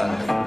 Bye.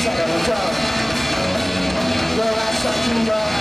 shut. Girl, I shut you down.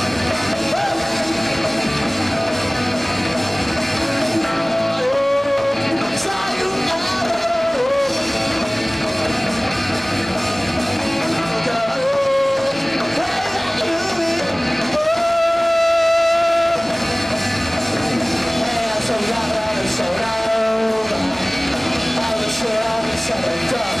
shut it down.